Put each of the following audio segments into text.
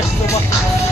谢，走吧。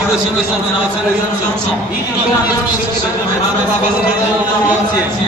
Polecimy sobie na ocelującą i nie mamy przyszłego, mamy babę z